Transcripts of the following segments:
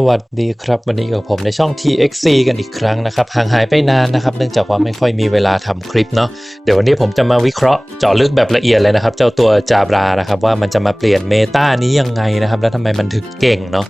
สวัสดีครับวันนี้กับผมในช่อง TXC กันอีกครั้งนะครับห่างหายไปนานนะครับ เนื่องจากว่าไม่ค่อยมีเวลาทำคลิปเนาะเดี๋ยววันนี้ผมจะมาวิเคราะห์เจาะลึกแบบละเอียดเลยนะครับ เจ้าตัวจาบรานะครับว่ามันจะมาเปลี่ยนเมตานี้ยังไงนะครับ แล้วทำไมมันถึงเก่งเนาะ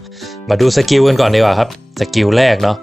มาดูสกิลกันก่อนดีกว่าครับสกิลแรกเนาะ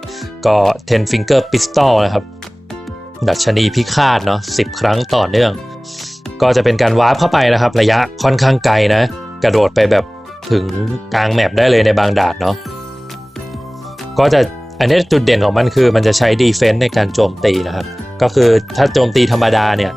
ก็10 finger pistol นะครับดัชนีพิฆาตเนาะ10 ครั้งต่อเนื่อง ก็จะเป็นการวาร์ปเข้าไปนะครับ ระยะค่อนข้างไกลนะ กระโดดไปแบบถึงกลางแมปได้เลยในบางดานเนาะ ก็จะอันนี้จุดเด่นของมันคือมันจะใช้ดีเฟนต์ในการโจมตีนะครับ ก็คือถ้าโจมตีธรรมดาเนี่ย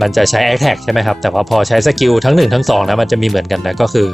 มันจะใช้แอคแท็กใช่ไหมครับ แต่ว่าพอใช้สกิลทั้ง 1 ทั้ง2นะมันจะมีเหมือนกันนะ ก็คือ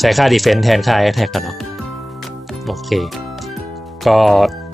ใช้ค่าดีเฟนต์แทนค่าแอคแท็กกันเนาะโอเค ก็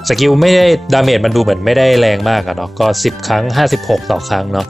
สกิลไม่ได้ดาเมจมันดูเหมือนไม่ได้แรงมากอะเนาะก็ 10 ครั้ง 56 ต่อครั้งเนาะ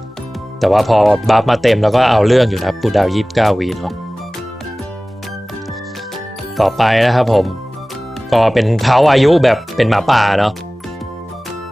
แต่ว่าพอบัฟมาเต็มแล้วก็เอาเรื่องอยู่นะปูดาว 29วีเนาะต่อไปนะครับผม ก็เป็นเท้าอายุแบบเป็นหมาป่าเนาะ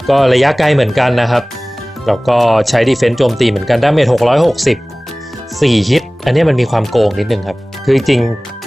ก็ระยะไกลเหมือนกันนะครับ แล้วก็ใช้ดีเฟนส์โจมตีเหมือนกันดาเมจ660 4 ฮิต อันนี้มันมีความโกงนิดนึงครับ คือจริง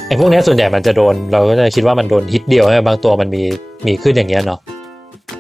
ไอ้พวกนี้ส่วนใหญ่มันจะโดน เราก็จะคิดว่ามันโดนฮิตเดียวใช่ไหมบางตัวมันมีมีขึ้นอย่างเงี้ยเนาะ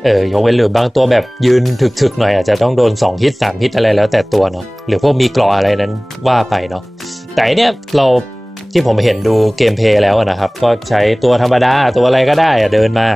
เออยกเว้นหรือบางตัวแบบยืนถึกๆหน่อยอาจจะต้องโดน 2 ฮิต 3 ฮิตอะไรแล้วแต่ตัวเนาะหรือพวกมีกรออะไรนั้นว่าไปเนาะแต่อันเนี้ยเรา ที่ผมเห็นดูเกมเพลย์แล้วนะครับ ก็ใช้ตัวธรรมดาตัวอะไรก็ได้อะเดินมา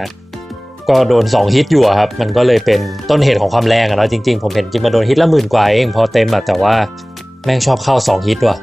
ก็โดน 2 ฮิตอยู่ครับ มันก็เลยเป็นต้นเหตุของความแรงอะเนาะจริงๆ ผมเห็นจริงมาโดนฮิตละหมื่นกว่าเองพอเต็มอะแต่ว่าแม่งชอบเข้า 2 ฮิตว่ะ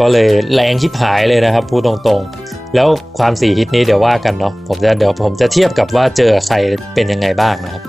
ก็เลยแรงชิบหายเลยนะครับพูดตรงๆ แล้วความ4ฮิตนี้เดี๋ยวว่ากันเนาะผมจะเดี๋ยวผมจะเทียบกับว่าเจอใครเป็นยังไงบ้างนะครับ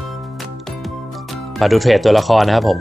มาดูเทรดตัวละครนะครับผม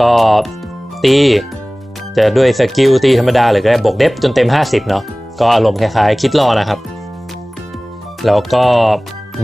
ก็ตี จะด้วยสกิลตีธรรมดาหรือก็ได้บวกเดฟจนเต็ม 50 เนาะก็อารมณ์คล้ายๆ คิดรอนะครับ แล้วก็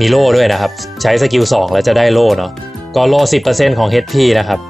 มีโล่ด้วยนะครับ ใช้สกิล 2 แล้วจะได้โล่เนาะก็โล่ 10%ของ HP นะครับ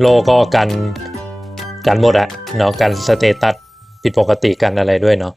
โล่ก็กันกันหมดอะเนาะกันสเตตัสผิดปกติกันอะไรด้วยเนาะ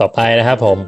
ต่อไปนะครับผม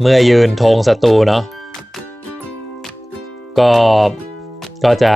เมื่อยืนธงศัตรูเนาะก็ ก็จะ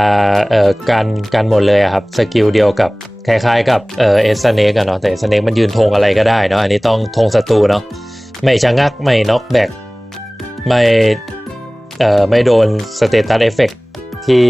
เอ่อการการหมดเลยครับสกิลเดียวกับคล้ายๆกับเอ่อเอสเนกอะเนาะแต่เอสเนกมันยืนธงอะไรก็ได้เนาะอันนี้ต้องธงศัตรูเนาะไม่ชะงักไม่น็อกแบกไม่เอ่อไม่โดนสเตตัสเอฟเฟกที่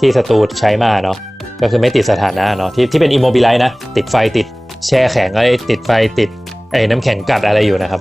ที่ศัตรูใช้มาเนาะก็คือไม่ติดสถานะเนาะที่ที่เป็นอิมโมบิไลนะติดไฟติดแช่แข็งอะไรติดไฟติดไอ้น้ำแข็งกัดอะไรอยู่นะครับ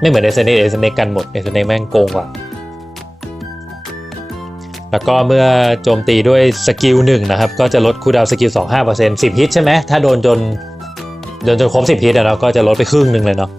ไม่เหมือนเอสเนกเอสเนกกันหมดเอสเนกแม่งโกงกว่า แล้วก็เมื่อโจมตีด้วยสกิลหนึ่งนะครับก็จะลดคูดาวสกิลสองห้าเปอร์เซ็นต์สิบฮิตใช่ไหมถ้าโดนจนโดนจนครบสิบฮิตเราก็จะลดไปครึ่งหนึ่งเลยเนาะ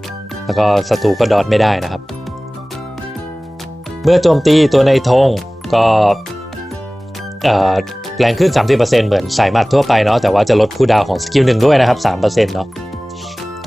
แล้วก็ศัตรูก็ดอทไม่ได้นะครับ เมื่อโจมตีตัวในธงก็แรงขึ้น 30%เหมือนสายหมัดทั่วไปเนาะแต่ว่าจะลดคูดาวของสกิลหนึ่งด้วยนะครับ3%เนาะ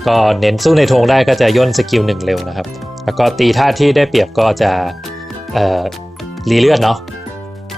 ก็เน้นสู้ในธงได้ก็จะย่นสกิลหนึ่งเร็วนะครับ แล้วก็ตีท่าที่ได้เปรียบก็จะรีเลือดเนาะ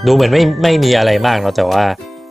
ดูเหมือนไม่ไม่มีอะไรมากเนาะแต่ว่า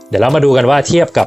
เดี๋ยวเรามาดูกันว่าเทียบกับ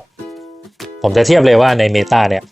ผมจะเทียบเลยว่าในเมตาเนี่ย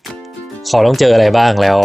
เขาต้องเจออะไรบ้างแล้ว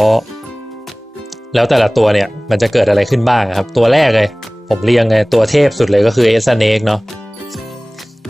แล้วแต่ละตัวเนี่ยมันจะเกิดอะไรขึ้นบ้างครับ ตัวแรกเลย ผมเรียงไงตัวเทพสุดเลยก็คือเอสเนกเนาะ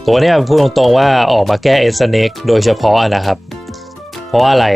ตัวเนี้ยพูดตรงๆว่าออกมาแก้เอสเนกโดยเฉพาะนะครับ เพราะว่าอะไร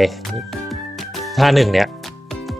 ท่าหนึ่งเนี่ย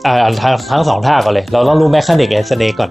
อ่าทั้งทั้งสองท่าก่อนเลย เราต้องรู้แมคานิกเอสเนกก่อน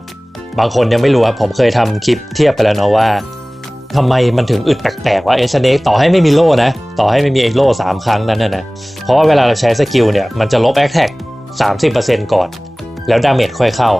บางคนยังไม่รู้ครับผมเคยทำคลิปเทียบไปแล้วเนาะว่า ทำไมมันถึงอึดแปลกๆว่าเอสเนกต่อให้ไม่มีโล่นะ ต่อให้ไม่มีไอโล่สามครั้งนั้นนะนะเพราะว่าเวลาเราใช้สกิลเนี่ยมันจะลบแอคแท็กสามสิบเปอร์เซ็นต์ก่อน แล้วดาเมจค่อยเข้า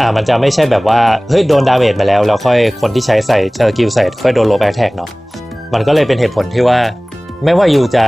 อ่ามันจะไม่ใช่แบบว่าเฮ้ยโดนดาเมจมาแล้วแล้วค่อยคนที่ใช้ใส่สกิลใส่ค่อยโดนลบแอคแท็กเนาะมันก็เลยเป็นเหตุผลที่ว่า ไม่ว่าอยู่จะ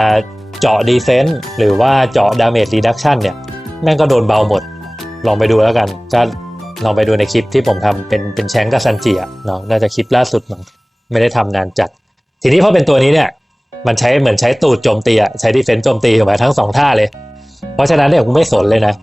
เจาะดีเฟนส์หรือว่าเจาะดาเมจรีดักชันเนี่ยแม่งก็โดนเบาหมด ลองไปดูแล้วกันจะลองไปดูในคลิปที่ผมทำเป็นเป็นแชงกับซันจิอะเนาะน่าจะคลิปล่าสุดมั้ง ไม่ได้ทำนานจัด ทีนี้พอเป็นตัวนี้เนี่ย มันใช้เหมือนใช้ตูดโจมตีอะใช้ดีเฟนส์โจมตีถูกไหมทั้งสองท่าเลย เพราะฉะนั้นเนี่ยกูไม่สนเลยนะ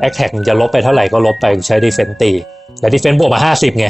แอคแท็กจะลบไปเท่าไหร่ก็ลบไปใช้ดีเฟนส์ตีแล้วดีเฟนส์บวกมา50ไง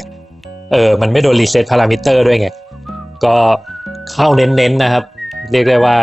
เออมันไม่โดนรีเซ็ตพารามิเตอร์ด้วยไง ก็เข้าเน้นๆนะครับ เรียกได้ว่า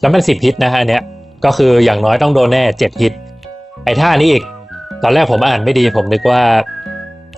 แล้วมันสิบฮิตนะฮะอันเนี้ยก็คืออย่างน้อยต้องโดนแน่เจ็ดฮิตไอ้ท่านี้อีก ตอนแรกผมอ่านไม่ดีผมนึกว่า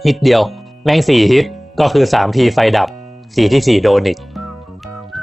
ฮิตเดียว แม่งสี่ฮิตก็คือสามทีไฟดับ สี่ที่สี่โดนอีก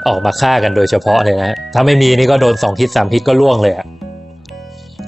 ออกมาฆ่ากันโดยเฉพาะเลยนะฮะถ้าไม่มีนี่ก็โดนสองฮิตสามฮิตก็ล่วงเลยอะ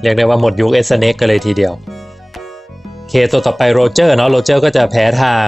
เรียกได้ว่าหมดยุคเอสเน็กกันเลยทีเดียวเคตัวต่อไปโรเจอร์เนาะโรเจอร์ก็จะแพ้ทาง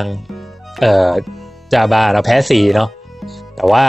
เอ่อจาบาเราแพ้สีเนาะแต่ว่า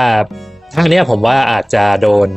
ทางเนี้ยผมว่าอาจจะโดน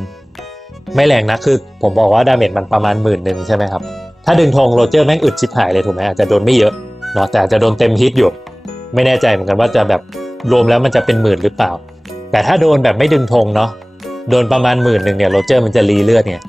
ไม่แรงนะคือ ผมบอกว่าดาเมจมันประมาณหมื่นหนึ่งใช่ไหมครับ ถ้าดึงธงโรเจอร์แม่งอึดชิบหายเลยถูกไหมอาจจะโดนไม่เยอะเนาะแต่อาจจะโดนเต็มฮิตอยู่ ไม่แน่ใจเหมือนกันว่าจะแบบ รวมแล้วมันจะเป็นหมื่นหรือเปล่า แต่ถ้าโดนแบบไม่ดึงธงเนาะโดนประมาณหมื่นหนึ่งเนี่ยโรเจอร์มันจะรีเลือดเนี่ย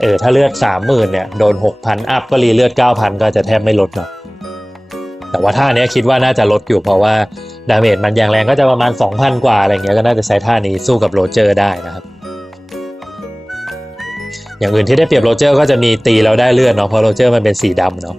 เออถ้าเลือดสามหมื่นเนี่ยโดนหกพันอัพก็รีเลือดเก้าพันก็จะแทบไม่ลดเนาะแต่ว่าท่าเนี้ยคิดว่าน่าจะลดอยู่เพราะว่าดาเมจมันอย่างแรงก็จะประมาณ2,000กว่าอะไรเงี้ยก็น่าจะใช้ท่านี้สู้กับโรเจอร์ได้นะครับอย่างอื่นที่ได้เปรียบโรเจอร์ก็จะมีตีแล้วได้เลือดเนาะเพราะโรเจอร์มันเป็นสีดำเนาะ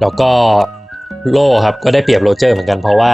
แล้วก็โล่ครับก็ได้เปรียบโรเจอร์เหมือนกันเพราะว่า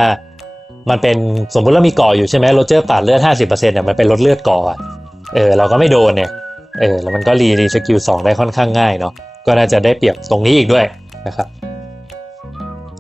มันเป็นสมมติเรามีก่ออยู่ใช่ไหมโรเจอร์ปาดเลือด 50%เนี่ยมันเป็นลดเลือดก่ออะเออเราก็ไม่โดนเนี่ยเออแล้วมันก็รีรีสกิลสองได้ค่อนข้างง่ายเนาะก็น่าจะได้เปรียบตรงนี้อีกด้วยนะครับ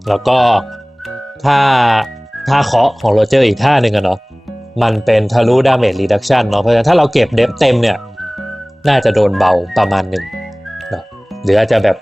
แล้วก็ถ้าท่าเคาะของโรเจอร์อีกท่าหนึ่งอะเนาะมันเป็นทะลุดาเมจรีดักชันเนาะเพราะฉะนั้นถ้าเราเก็บเดฟเต็มเนี่ย น่าจะโดนเบาประมาณหนึ่งเนาะหรืออาจจะแบบ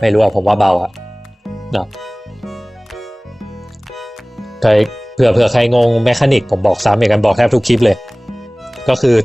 ไม่รู้อะผมว่าเบาอะเนาะใคร ผื่อเผื่อใครงงแมคานิกผมบอกซ้ำเหมือนกันบอกแทบทุกคลิปเลย ก็คือ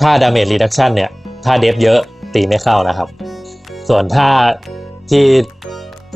ถ้าดาเมจรีดักชันเนี่ย ถ้าเดฟเยอะตีไม่เข้านะครับ ส่วนถ้าที่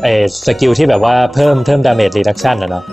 ไอสกิลที่แบบว่าเพิ่มเพิ่มดาเมจรีดักชันนะเนาะ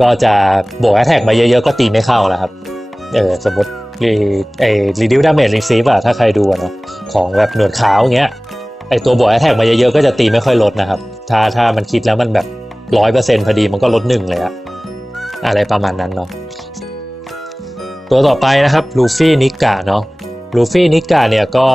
ก็จะบวกแอทแทกมาเยอะๆ ก็ตีไม่เข้านะครับ เออสมมติรีไอรีดิวดาเมจรีซีฟอะถ้าใครดูเนาะของแบบหนวดขาวเงี้ยไอตัวบวกแอทแทกมาเยอะๆ ก็จะตีไม่ค่อยลดนะครับ ถ้าถ้ามันคิดแล้วมันแบบร้อยเปอร์เซ็นต์พอดีมันก็ลดหนึ่งเลยอะ อะไรประมาณนั้นเนาะตัวต่อไปนะครับลูฟี่นิกะเนาะลูฟี่นิกะเนี่ยก็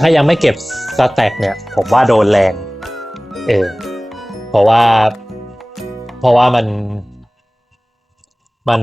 ถ้ายังไม่เก็บสแต็กเนี่ยผมว่าโดนแรงเออเพราะว่า เพราะว่ามันมัน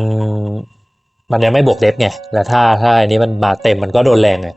มันยังไม่บวกเดฟไงแล้วถ้าถ้าอันนี้มันมาเต็มมันก็โดนแรงไง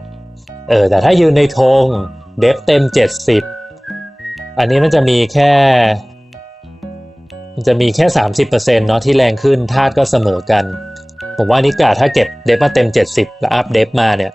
เออแต่ถ้ายืนในธงเดฟเต็มเจ็ดสิบอันนี้มันจะมีแค่ มันจะมีแค่สามสิบเปอร์เซ็นต์เนาะที่แรงขึ้นธาตุก็เสมอกัน ผมว่านิกาถ้าเก็บเดฟมาเต็มเจ็ดสิบแล้วอัพเดฟมาเนี่ย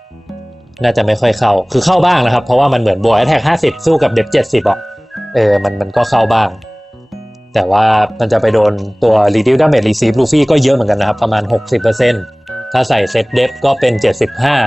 น่าจะไม่ค่อยเข้า คือเข้าบ้างนะครับ เพราะว่ามันเหมือนบวกแทแทกห้าสิบสู้กับเดฟเจ็ดสิบอะเออมันมันก็เข้าบ้าง แต่ว่ามันจะไปโดนตัว Reduce Damage Receive Luffy ก็เยอะเหมือนกันนะครับ ประมาณ 60%ถ้าใส่เซตเดฟก็เป็น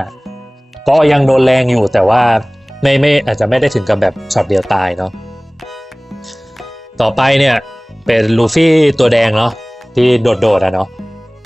75 ก็ยังโดนแรงอยู่แต่ว่าไม่ไม่อาจจะไม่ได้ถึงกับแบบช็อตเดียวตายเนาะต่อไปเนี่ย เป็นลูฟี่ตัวแดงเนาะที่โดดๆอะเนาะ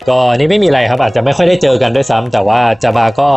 ก็นี่ไม่มีอะไรครับอาจจะไม่ค่อยได้เจอกันด้วยซ้ำแต่ว่าจาบาก็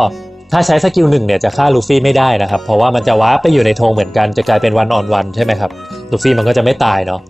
ถ้าใช้สกิลหนึ่งเนี่ยจะฆ่าลูฟี่ไม่ได้นะครับ เพราะว่ามันจะวาร์ปไปอยู่ในธงเหมือนกันจะกลายเป็นวันออนวันใช่ไหมครับลูฟี่มันก็จะไม่ตายเนาะ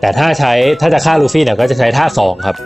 แต่ถ้าใช้ถ้าจะฆ่าลูฟี่เนี่ยก็จะใช้ท่าสองครับ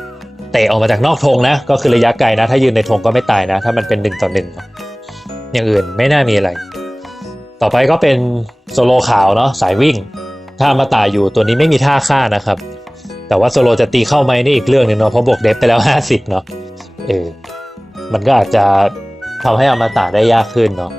เตะออกมาจากนอกธงนะ ก็คือระยะไกลนะ ถ้ายืนในธงก็ไม่ตายนะ ถ้ามันเป็นหนึ่งต่อหนึ่งอย่างอื่นไม่น่ามีอะไร ต่อไปก็เป็นโซโลขาวเนาะสายวิ่ง ถ้ามาตายอยู่ตัวนี้ไม่มีท่าฆ่านะครับ แต่ว่าโซโลจะตีเข้าไหมนี่อีกเรื่องหนึงเนาะเพราะบวกเดฟไปแล้ว 50 เนาะเออมันก็อาจจะทำให้อมตะได้ยากขึ้นเนาะ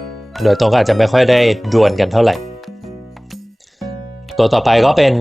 โดยตรงก็อาจจะไม่ค่อยได้ดวลกันเท่าไหร่ ตัวต่อไปก็เป็น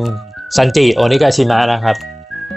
ซันจิโอนิกาชิมะนะครับ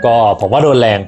ก็ผมว่าโดนแรง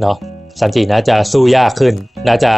เนาะซันจิน่าจะสู้ยากขึ้น น่าจะ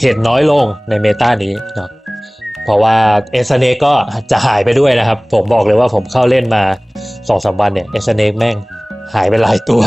เห็นน้อยลงในเมตานี้เนาะเพราะว่าเอสเนก็จะหายไปด้วยนะครับ ผมบอกเลยว่าผมเข้าเล่นมาสองสามวันเนี่ยเอสเนแม่ง หายไปหลายตัว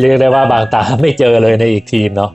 เรียกได้ว่าบางตาไม่เจอเลยในอีกทีมเนาะ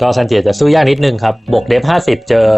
ก็ซันจิจะสู้ยากนิดนึงครับบวกเดฟห้าสิบเจอ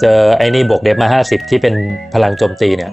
เจอไอ้นี่บวกเดฟมาห้าสิบที่เป็นพลังโจมตีเนี่ย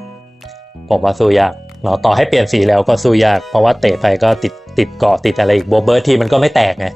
ผมว่าสู้ยากเนาะต่อให้เปลี่ยนสีแล้วก็สู้ยาก เพราะว่าเตะไปก็ติดติดเกาะติดอะไรอีกบวกเบิร์ดทีมันก็ไม่แตกไง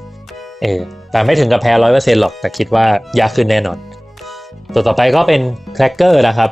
เออแต่ไม่ถึงกับแพ้ร้อยเปอร์เซ็นต์หรอกแต่คิดว่ายากขึ้นแน่นอน ตัวต่อไปก็เป็นแครกเกอร์นะครับ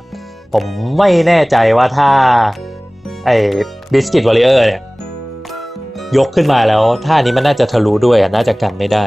ผมไม่แน่ใจว่าถ้าไอ้บิสกิตวอริเออร์เนี่ย ยกขึ้นมาแล้วท่านี้มันน่าจะทะลุด้วยน่าจะกันไม่ได้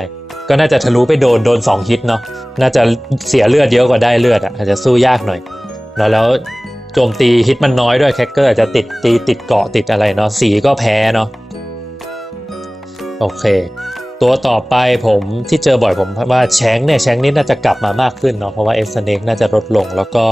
ก็น่าจะทะลุไปโดนโดนสองฮิตเนาะน่าจะเสียเลือดเยอะกว่าได้เลือดอะอาจจะสู้ยากหน่อยแล้วแล้วโจมตีฮิตมันน้อยด้วยแคคเกอร์อาจจะติดตีติดเกาะติดอะไรเนาะสีก็แพ้เนาะโอเค ตัวต่อไปผมที่เจอบ่อยผมว่าแชงเนี่ยแชงนี่น่าจะกลับมามากขึ้นเนาะเพราะว่าเอสเน็กน่าจะลดลงแล้วก็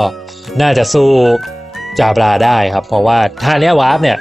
น่าจะสู้จาบราได้ครับ เพราะว่าท่าเนี้ยวาร์ปเนี่ย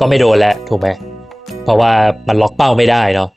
ก็ไม่โดนแล้วถูกไหม เพราะว่ามันล็อกเป้าไม่ได้เนาะ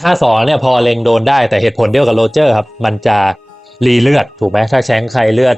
ถ้าสองเนี่ยพอเล็งโดนได้แต่เหตุผลเดียวกับโรเจอร์ครับ มันจะรีเลือดถูกไหมถ้าแชงใครเลือด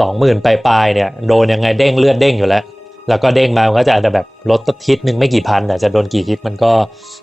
สองหมื่นปลายๆเนี่ยโดนยังไงเด้งเลือดเด้งอยู่แล้ว แล้วก็เด้งมา มันก็จะอาจจะแบบลดทิศนึงไม่กี่พันแต่จะโดนกี่ทิศมันก็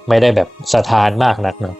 ไม่ได้แบบสะทานมากนักเนาะ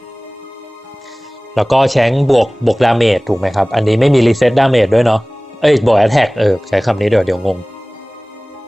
แล้วก็แชงบวกบวกดาเมจถูกไหมครับ อันนี้ไม่มีรีเซ็ตดาเมจด้วยเนาะเอ้ยบวกแอตแทกเออใช้คำนี้เดี๋ยวเดี๋ยวงง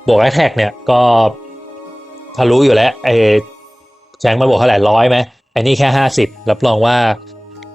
บวกแอตแทกเนี่ยก็ ทะลุอยู่แล้วไอ้แชงมาบวกเท่าไหร่ร้อยไหมไอ้นี่แค่ห้าสิบรับรองว่า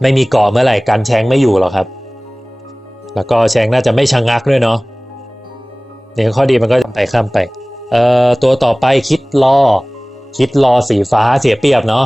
ไม่มีกาะเมื่อไหร่การแชงไม่อยู่หรอกครับ แล้วก็แชงน่าจะไม่ชะงงักด้วยเนาะนี่ข้อดีมันก็ไปข้ามไปเอ่อตัวต่อไปคิดรอคิดรอสีฟ้าเสียเปรียบเนาะ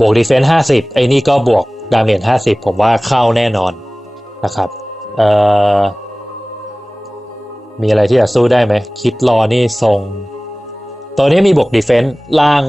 บวกดีเฟนส์ห้าสิบไอ้นี่ก็บวกดาเมจห้าสิบผมว่าเข้าแน่นอนนะครับเอ่อมีอะไรที่จะสู้ได้ไหมคิดรอนี่ทรง ตัวนี้มีบวกดีเฟนส์ล่าง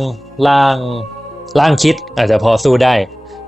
ล่างล่างคิดอาจจะพอสู้ได้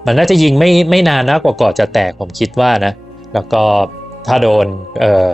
มันน่าจะยิงไม่ไม่นานนะกว่าเกาะจะแตกผมคิดว่านะ แล้วก็ถ้าโดนเอ่อ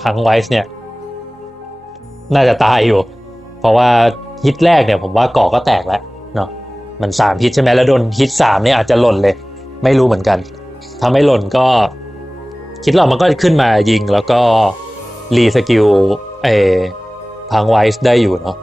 พังไวส์เนี่ย น่าจะตายอยู่ เพราะว่าฮิตแรกเนี่ยผมว่าเกาะก็แตกแล้วเนาะมันสามฮิตใช่ไหมแล้วโดนฮิตสามเนี่ยอาจจะหล่นเลย ไม่รู้เหมือนกันถ้าไม่หล่นก็คิดเรามันก็ขึ้นมายิงแล้วก็รีสกิลเอ พังไวส์ได้อยู่เนาะ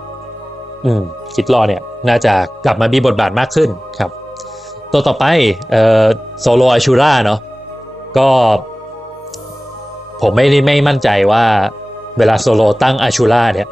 อืมคิดรอเนี่ย น่าจะกลับมามีบทบาทมากขึ้นครับ ตัวต่อไปเอ่อโซโลอาชูราเนาะก็ ผมไม่ได้ไม่มั่นใจว่าเวลาโซโลตั้งอาชูราเนี่ย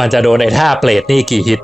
มันจะโดนไอ้ท่าเปรตนี่กี่ฮิต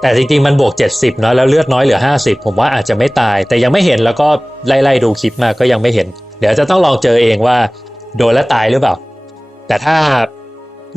แต่จริงๆ มันบวก 70เนาะแล้วเลือดน้อยเหลือ 50 ผมว่าอาจจะไม่ตาย แต่ยังไม่เห็นแล้วก็ไล่ๆดูคลิปมาก็ยังไม่เห็น เดี๋ยวจะต้องลองเจอเองว่า โดนแล้วตายหรือเปล่า แต่ถ้า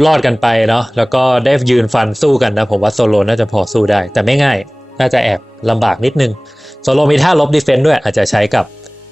รอดกันไปเนาะแล้วก็ได้ยืนฟันสู้กันนะ ผมว่าโซโลน่าจะพอสู้ได้ แต่ไม่ง่าย น่าจะแอบลำบากนิดนึงโซโลมีท่าลบดีเฟนต์ด้วย อาจจะใช้กับ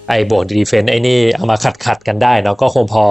ไอ้บวกดีเฟนต์ไอ้นี่เอามาขัดขัดกันได้เนาะก็คงพอ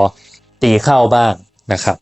ตีเข้าบ้างนะครับ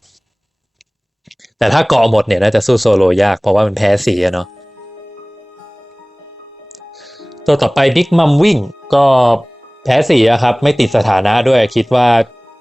แต่ถ้าเกาะหมดเนี่ยน่าจะสู้โซโลยากเพราะว่ามันแพ้สีเนาะตัวต่อไปบิ๊กมัมวิ่งก็แพ้สีครับ ไม่ติดสถานะด้วยคิดว่า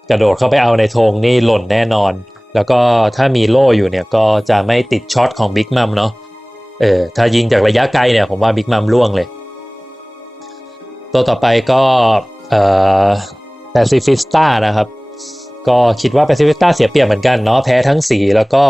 กระโดดเข้าไปเอาในธงนี่หล่นแน่นอน แล้วก็ถ้ามีโล่อยู่เนี่ยก็จะไม่ติดช็อตของบิ๊กมัมเนาะเออถ้ายิงจากระยะไกลเนี่ยผมว่าบิ๊กมัมล่วงเลย ตัวต่อไปก็เอ่อแปซิฟิสต้านะครับ ก็คิดว่าแปซิฟิสต้าเสียเปรียบเหมือนกันเนาะแพ้ทั้งสีแล้วก็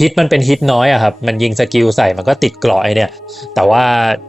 ฮิตมันเป็นฮิตน้อยอะครับมันยิงสกิลใส่มันก็ติดเกราะไอเนี่ย แต่ว่า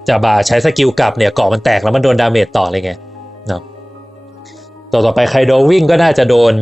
จะบาใช้สกิลกลับเนี่ยเกราะมันแตกแล้วมันโดนดาเมจต่อเลยไงเนาะตัวต่อไปไคโดวิ่งก็น่าจะโดน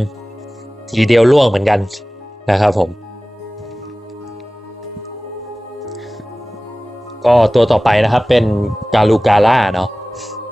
ทีเดียวล่วงเหมือนกัน นะครับผม ก็ตัวต่อไปนะครับเป็นกาลูกาล่าเนาะ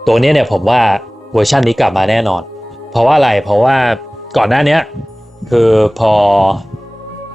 ตัวนี้เนี่ยผมว่าเวอร์ชันนี้กลับมาแน่นอน เพราะว่าอะไรเพราะว่าก่อนหน้านี้คือพอ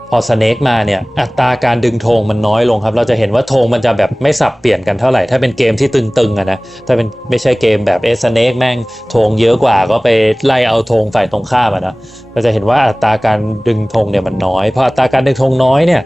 พอสเนกมาเนี่ยอัตราการดึงธงมันน้อยลงครับ เราจะเห็นว่าธงมันจะแบบไม่สับเปลี่ยนกันเท่าไหร่ ถ้าเป็นเกมที่ตึงๆอะนะถ้าเป็นไม่ใช่เกมแบบเอสเนกแม่งธงเยอะกว่าก็ไปไล่เอาธงฝ่ายตรงข้ามอะนะเราจะเห็นว่าอัตราการดึงธงเนี่ยมันน้อยพราะอัตราการดึงธงน้อยเนี่ย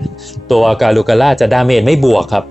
ตัวกาลูกาล่าจะดาเมจไม่บวกครับ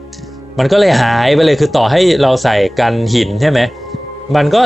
มันก็เลยหายไปเลยคือต่อให้เราใส่กันหินใช่ไหมมันก็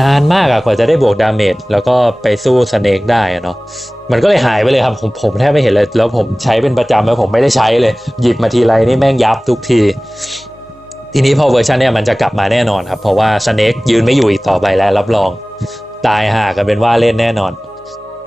นานมากอะกว่าจะได้บวกดาเมจแล้วก็ไปสู้สเนกได้อะเนาะมันก็เลยหายไปเลยครับผมผมแทบไม่เห็นเลยแล้วผมใช้เป็นประจำแล้วผมไม่ได้ใช้เลย หยิบมาทีไรนี่แม่งยับทุกที ทีนี้พอเวอร์ชันเนี่ยมันจะกลับมาแน่นอนครับ เพราะว่าสเนกยืนไม่อยู่อีกต่อไปแล้วรับรองตายห่ากันเป็นว่าเล่นแน่นอน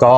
ก็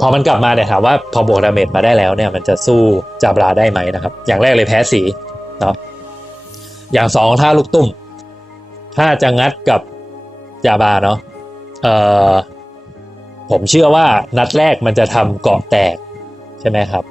พอมันกลับมาเนี่ยถามว่าพอบวกดาเมจมาได้แล้วเนี่ยมันจะสู้จาบราได้ไหมนะครับ อย่างแรกเลยแพ้สีเนาะอย่างสองถ้าลูกตุ้มถ้าจะงัดกับ จาบาเนาะเอ่อผมเชื่อว่านัดแรกมันจะทำเกาะแตกใช่ไหมครับ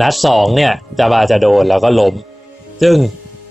นัดสองเนี่ยจาบาจะโดนแล้วก็ล้ม ซึ่ง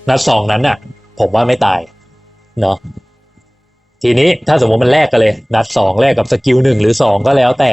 นัดสองนั้นน่ะ ผมว่าไม่ตายเนาะทีนี้ถ้าสมมติมันแลกกันเลย นัดสองแลกกับสกิลหนึ่งหรือสองก็แล้วแต่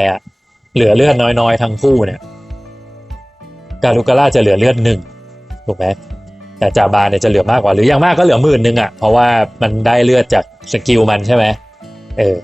เหลือเลือดน้อยๆทั้งคู่เนี่ย การุกาล่าจะเหลือเลือดหนึ่งถูกไหมแต่จาบาเนี่ยจะเหลือมากกว่าหรืออย่างมากก็เหลือหมื่นหนึ่งอะเพราะว่ามันได้เลือดจาก สกิลมันใช่ไหมเออ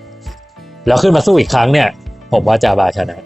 แล้วขึ้นมาสู้อีกครั้งเนี่ย ผมว่าจาบาชนะ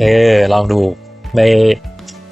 เออ ลองดูไม่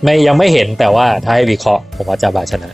ไม่ยังไม่เห็นแต่ว่าถ้าให้วิเคราะห์ผมว่าจาบาชนะ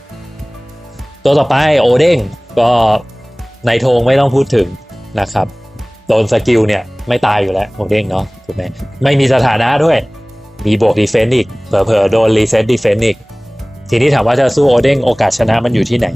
ตัวต่อไปโอเด้งก็ในโทงไม่ต้องพูดถึงนะครับ โดนสกิลเนี่ยไม่ตายอยู่แล้วโอเด้งเนาะถูกไหมไม่มีสถานะด้วย มีบวกดีเฟนต์อีกเผลอๆโดนรีเซ็ตดีเฟนต์อีกทีนี้ถามว่าจะสู้โอเด้งโอกาสชนะมันอยู่ที่ไหน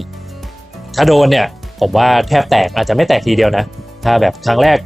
ถ้าโดนเนี่ย ผมว่าแทบแตกอาจจะไม่แตกทีเดียวนะ ถ้าแบบครั้งแรก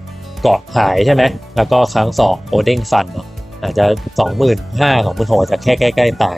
เกาะหายใช่ไหม แล้วก็ครั้งสองโอเด้งฟันเนาะอาจจะสองหมื่นห้าสองมื่นหจะแค่ใกล้ๆตาย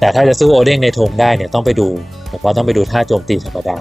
แต่ถ้าจะสู้โอเด้งในธงได้เนี่ยต้องไปดู ผมว่าต้องไปดูท่าโจมตีธรรมดา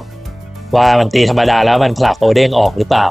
ว่ามันตีธรรมดาแล้วมันผลักโอเด้งออกหรือเปล่า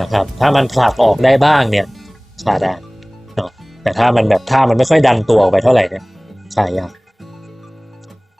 นะครับ ถ้ามันผลักออกได้บ้างเนี่ยชาได้เนาะแต่ถ้ามันแบบท่ามันไม่ค่อยดันตัวออกไปเท่าไหร่เนี่ยชายาก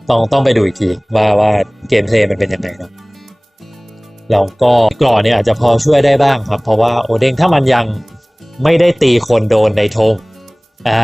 ต้องต้องไปดูอีกทีว่าว่าเกมเพลย์มันเป็นยังไงเนาะ แล้วก็กรอเนี่ยอาจจะพอช่วยได้บ้างครับ เพราะว่าโอเด้งถ้ามันยังไม่ได้ตีคนโดนในธงอ่า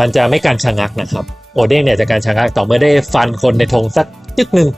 มันจะไม่การชะงักนะครับ โอเด้งเนี่ยจะการชะงักต่อเมื่อได้ฟันคนในธงสักจึกหนึ่ง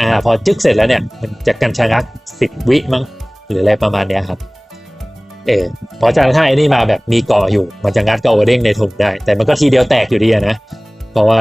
อ่าพอจึกเสร็จแล้วเนี่ยมันจะการชะงักสิบวิมั้งหรืออะไรประมาณเนี้ยครับเออเพราะจากถ้าไอ้นี่มาแบบมีก่ออยู่ มันจะงัดกับโอเด้งในธงได้ แต่มันก็ทีเดียวแตกอยู่ดีนะ เพราะว่า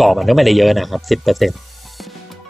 ก่อมันก็ไม่ได้เยอะนะครับสิบเปอร์เซ็น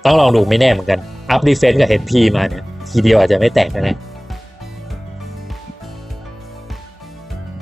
ต้องลองดูไม่แน่เหมือนกัน อัพดีเฟนส์กับเฮดพีมาเนี่ย ทีเดียวอาจจะไม่แตกนะนะ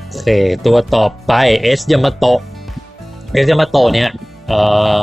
โอเค ตัวต่อไปเอสยามาโตะเอสยามาโตะเนี่ยเอ่อ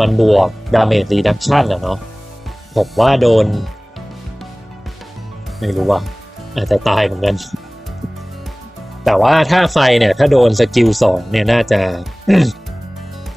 มันบวกดาเมจรีดักชันอะเนาะผมว่าโดน ไม่รู้ว่าอาจจะตายเหมือนกัน แต่ว่าถ้าไฟเนี่ย ถ้าโดนสกิลสองเนี่ยน่าจะ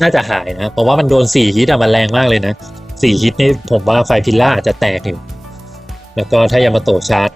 น่าจะหายนะ เพราะว่ามันโดนสี่ฮิตอะมันแรงมากเลยนะสี่ฮิตนี่ผมว่าไฟพิลล่าอาจจะแตกอยู่ แล้วก็ถ้ายามาโตชาร์จ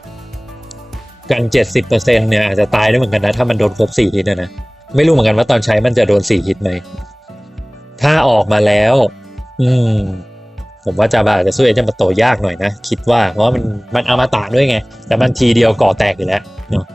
กันเจ็ดสิบเปอร์เซ็นเนี่ยอาจจะตายได้เหมือนกันนะ ถ้ามันโดนครบสี่ฮิตนะนะ ไม่รู้เหมือนกันว่าตอนใช้มันจะโดนสี่ฮิตไหม ถ้าออกมาแล้ว อืม ผมว่าจาบาอาจจะสู้เอเจนต์มาโตยากหน่อยนะ คิดว่า เพราะมันมันอมตะด้วยไง แต่มันทีเดียวก่อแตกอยู่แล้วเนาะ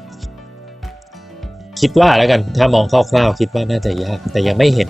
คิดว่าแล้วกัน ถ้ามองคร่าวๆคิดว่าน่าจะยาก แต่ยังไม่เห็น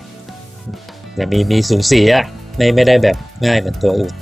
แต่มีมีสูงสีอะไม่ไม่ได้แบบง่ายเหมือนตัวอื่น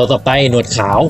ตัวต่อไปหนวดขาว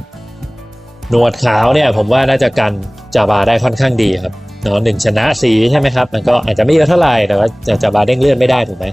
หนวดขาวเนี่ยผมว่าน่าจะกันจาบาได้ค่อนข้างดีครับเนาะหนึ่งชนะสีใช่ไหมครับ มันก็อาจจะไม่เยอะเท่าไหร่แต่ว่าจะจาบาเด้งเลื่อนไม่ได้ถูกไหม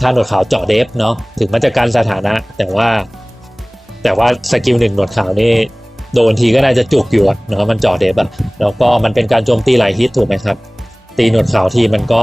ถ้าหนวดขาวเจาะเดฟเนาะถึงมันจะกันสถานะ แต่ว่า แต่ว่าสกิลหนึ่งหนวดขาวนี่โดนทีก็น่าจะจุกอยู่เนาะมันเจาะเดฟอะแล้วก็มันเป็นการโจมตีหลายฮิตถูกไหมครับ ตีหนวดขาวทีมันก็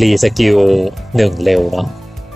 รีสกิลหนึ่งเร็วเนาะ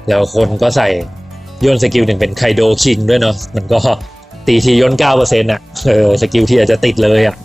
แล้วคนก็ใส่ย่นสกิลหนึ่งเป็นไคโดคิงด้วยเนาะมันก็ ตีทีย่นเก้าเปอร์เซ็นต์อะเออสกิลที่อาจจะติดเลยอะ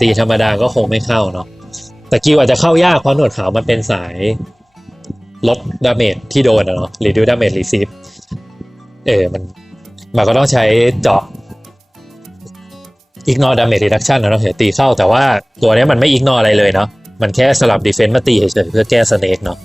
ตีธรรมดาก็คงไม่เข้าเนาะสกิลอาจจะเข้ายากเพราะหนวดขาวมันเป็นสายลดดาเมจที่โดนอะเนาะหรือดูดาเมจรีซีฟเออมันมันก็ต้องใช้เจาะอิกนอร์ดาเมจ e ีดักชันนะเนาะเดี๋ยวตีเข้าแต่ว่าตัวเนี้ยมันไม่อิกนอร์อะไรเลยเนาะมันแค่สลับดีเฟนต์มาตีเฉยๆเพื่อแก้สเนกเนาะ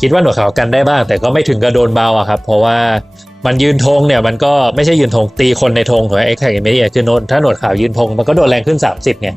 คิดว่าหนวดขาวกันได้บ้าง แต่ก็ไม่ถึงกับโดนเบาอะครับ เพราะว่า มันยืนธงเนี่ยมันก็ไม่ใช่ยืนธงตีคนในธงของไอ้แข่งไม่ได้คือโนนถ้าหนวดขาวยืนธงมันก็โดนแรงขึ้น 30ไง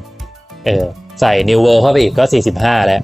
เออใส่นิวเวลเข้าไปอีกก็ 45 แล้ว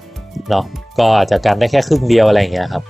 เนาะก็อาจจะกันได้แค่ครึ่งเดียวอะไรอย่างเงี้ยครับ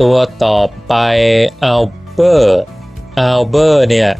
ตัวต่อไปอัลเบอร์อัลเบอร์เนี่ย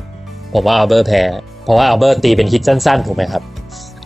ผมว่าอัลเบอร์แพ้เพราะว่าอัลเบอร์ตีเป็นฮิตสั้นๆถูกไหมครับ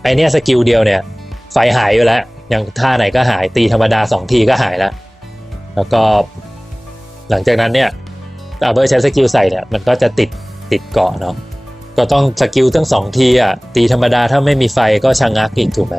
ไอเนี้ยสกิลเดียวเนี่ย ไฟหายอยู่แล้ว อย่างท่าไหนก็หายตีธรรมดา 2 ทีก็หายแล้ว แล้วก็ หลังจากนั้นเนี่ยอัลเบอร์ใช้สกิลใส่เนี่ยมันก็จะติดติดเกาะเนาะก็ต้องสกิลทั้งสองทีอะตีธรรมดาถ้าไม่มีไฟก็ชะงงักอีกถูกไหม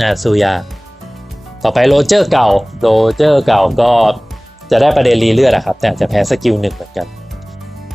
น่าซูยา ต่อไปโรเจอร์เก่าโรเจอร์เก่าก็จะได้ประเด็นรีเลือดอะครับ แต่จะแพ้สกิลหนึ่งเหมือนกัน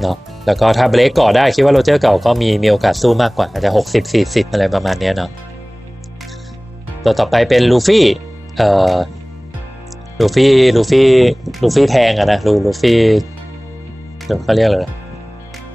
เนาะแล้วก็ถ้าเบรกก่อได้คิดว่าโรเจอร์เก่าก็มีมีโอกาสสู้มากกว่าอาจจะ 60 40 อะไรประมาณเนี้ยเนาะตัวต่อไปเป็นลูฟี่เอ่อ ลูฟี่ลูฟี่ลูฟี่แพงอะนะลูลูฟี่เขาเรียกอะไรนะ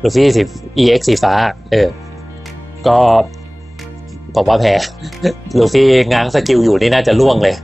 ลูฟี่สี EX สีฟ้า เออ ก็ผมว่าแพ้ลูฟี่ง้างสกิลอยู่นี่น่าจะล่วงเลย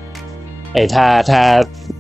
ไอ้ท่าท่า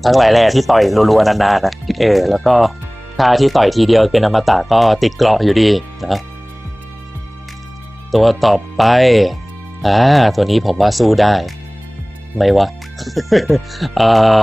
ทั้งหลายแร่ที่ต่อยรัวๆนานๆนะเออ แล้วก็ท่าที่ต่อยทีเดียวเป็นอมตะก็ติดเกราะอยู่ดีนะตัวต่อไป อ่า ตัวนี้ผมว่าสู้ได้ ไม่วะ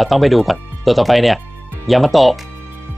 ต้องไปดูก่อน ตัวต่อไปเนี่ยยามาโตะ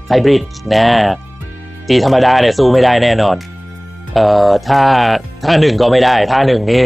ไฮบริดนะตีธรรมดาเนี่ยสู้ไม่ได้แน่นอน เอ่อถ้าถ้าหนึ่งก็ไม่ได้ถ้าหนึ่งนี่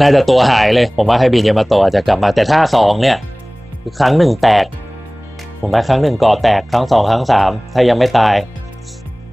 น่าจะตัวหายเลย ผมว่าไฮบริดยามาโตะอาจจะกลับมา แต่ถ้าสองเนี่ยครั้งหนึ่งแตก ผมว่าครั้งหนึ่งก่อแตกครั้งสองครั้งสามถ้ายังไม่ตาย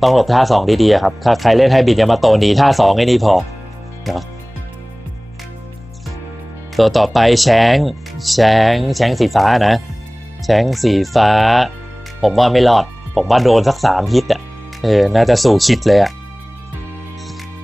ต้องหลบท่าสองดีๆครับถ้าใครเล่นไฮบริดยามาโตะหนีท่าสองไอ้นี่พอเนาะตัวต่อไปแชง แชงแชงสีฟ้านะแชงสีฟ้า ผมว่าไม่รอด ผมว่าโดนสักสามฮิตอะเออน่าจะสู่ชิดเลยอะ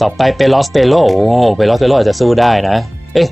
ต่อไปเปลอสเปโลโอ้เปลอสเปโลอาจจะสู้ได้นะ เอ๊ะ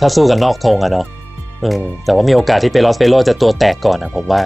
ถ้าสู้กันนอกธงอะเนาะเออแต่ว่ามีโอกาสที่เปลอสเปโลจะตัวแตกก่อนอะผมว่า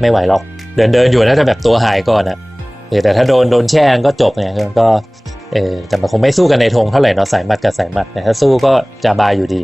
ไม่ไหวหรอก เดินเดินอยู่น่าจะแบบตัวหายก่อนอะเออแต่ถ้าโดนโดนแช่ก็จบไงมันก็เออแต่มันคงไม่สู้กันในธงเท่าไหร่เนาะสายมัดกับสายมัดแต่ถ้าสู้ก็จะบายอยู่ดี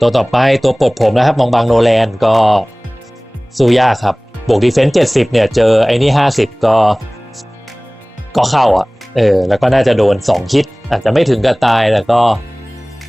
ตัวต่อไปตัวปลดผมนะครับมองบางโนแลนก็สู้ยากครับ บวกดีเฟนส์เจ็ดสิบเนี่ย เจอไอ้นี่ห้าสิบก็ ก็เข้าอะ เออ แล้วก็น่าจะโดนสองคิด อาจจะไม่ถึงกับตายแต่ก็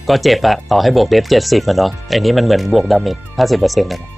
ก็เจ็บอะต่อให้บวกเดฟเจ็ดสิบอะเนาะไอ้นี้มันเหมือนบวกดาเมจห้าสิบเปอร์เซ็นต์นะ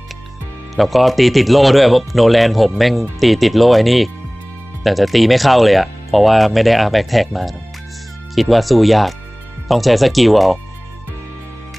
แล้วก็ตีติดโล่ด้วยเพราะโนแลนผมแม่งตีติดโล่ไอ้นี่ แต่จะตีไม่เข้าเลยอะเพราะว่าไม่ได้อาร์แบ็กแท็กมานะคิดว่าสู้ยาก ต้องใช้สกิลเอา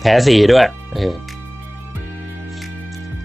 แพ้สีด้วย เออ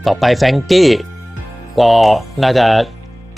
ต่อไปแฟงกี้ก็น่าจะ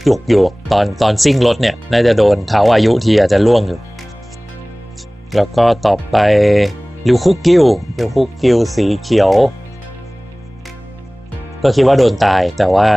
หยุกอยู่ตอนตอนซิ่งรถเนี่ย น่าจะโดนเท้าอายุทีอาจจะล่วงอยู่ แล้วก็ต่อไปลิวคุกกิลลิวคุกกิลสีเขียว ก็คิดว่าโดนตายแต่ว่า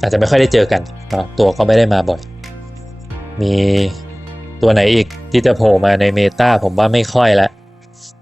อาจจะไม่ค่อยได้เจอกันตัวก็ไม่ได้มาบ่อย มีตัวไหนอีกที่จะโผล่มาในเมตาผมว่าไม่ค่อยแล้ว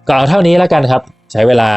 ก็เอาเท่านี้แล้วกันครับ ใช้เวลา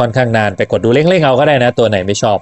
ค่อนข้างนานไปกดดูเล่งๆเอาก็ได้นะ ตัวไหนไม่ชอบ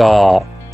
ก็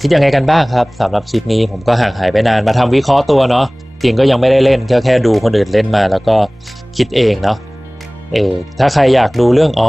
คิดยังไงกันบ้างครับสำหรับคลิปนี้ผมก็ห่างหายไปนานมาทำวิเคราะห์ตัวเนาะจริงก็ยังไม่ได้เล่นแค่แค่ดูคนอื่นเล่นมา แล้วก็คิดเองเนาะเออถ้าใครอยากดูเรื่องอ๋อ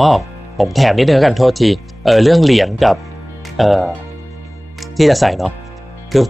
ผมแถมนิดนึงกันโทษทีเออเรื่องเหรียญกับเอ่อที่จะใส่เนาะคือ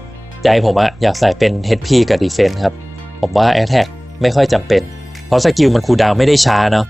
ใจผมอะอยากใส่เป็น HP กับ Defense ครับ ผมว่า Attack ไม่ค่อยจำเป็น เพราะสกิลมันคูดาวไม่ได้ช้าเนาะ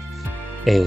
เออ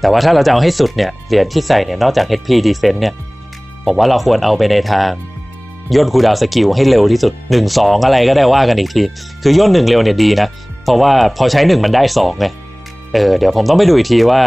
แต่ว่าถ้าเราจะเอาให้สุดเนี่ยเหรียญที่ใส่เนี่ยนอกจาก HP Defense เนี่ยผมว่าเราควรเอาไปในทางย่นคูดาวสกิลให้เร็วที่สุด 1 2 อะไรก็ได้ว่ากันอีกที คือย่นหนึ่งเร็วเนี่ยดีนะ เพราะว่าพอใช้ 1 มันได้2ไงเออเดี๋ยวผมต้องไปดูอีกทีว่า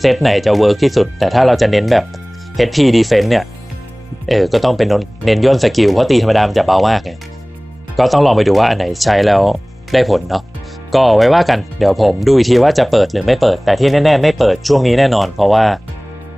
เซตไหนจะเวิร์กที่สุด แต่ถ้าเราจะเน้นแบบ HP Defense เนี่ยเออก็ต้องเป็นเน้นย่นสกิลเพราะตีธรรมดามันจะเบามากไงก็ต้องลองไปดูว่าอันไหนใช้แล้วได้ผลเนาะ ก็ไว้ว่ากันเดี๋ยวผมดูอีกทีว่าจะเปิดหรือไม่เปิด แต่ที่แน่ๆไม่เปิดช่วงนี้แน่นอน เพราะว่า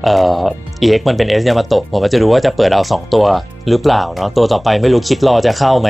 เอ่อ EX มันเป็น S ยามาโตะผมจะดูว่าจะเปิดเอา 2 ตัวหรือเปล่าเนาะตัวต่อไปไม่รู้คิดรอจะเข้าไหม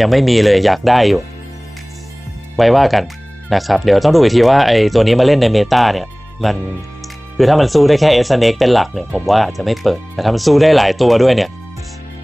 ยังไม่มีเลยอยากได้อยู่ ไว้ว่ากันนะครับ เดี๋ยวต้องดูอีกทีว่าไอตัวนี้มาเล่นในเมตาเนี่ยมันคือถ้ามันสู้ได้แค่ S Snake เป็นหลักเนี่ยผมว่าอาจจะไม่เปิด แต่ถ้ามันสู้ได้หลายตัวด้วยเนี่ย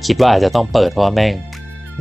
คิดว่าอาจจะต้องเปิดเพราะว่าแม่ง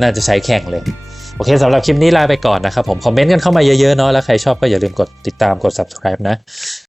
น่าจะใช้แข่งเลย โอเคสำหรับคลิปนี้ลาไปก่อนนะครับผม คอมเมนต์กันเข้ามาเยอะๆเนาะแล้วใครชอบก็อย่าลืมกดติดตามกด subscribe นะ